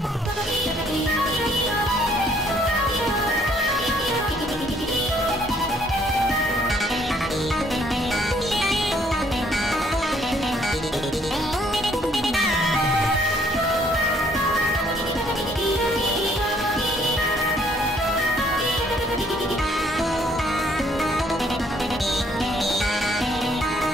Come on.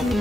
Thank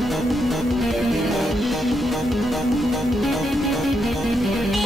you.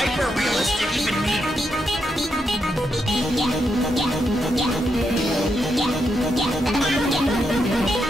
hyper-realistic human beings. Yeah, yeah, yeah, yeah, yeah, yeah.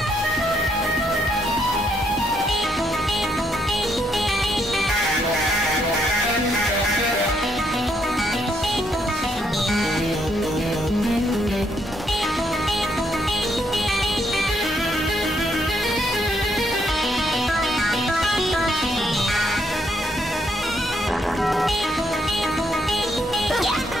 Yeah!